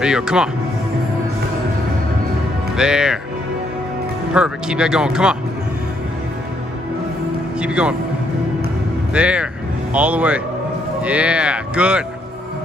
There you go. Come on. There. Perfect. Keep that going. Come on. Keep it going. There. All the way. Yeah. Good.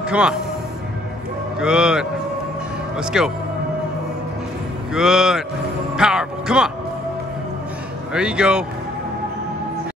Come on. Good. Let's go. Good. Powerful. Come on. There you go.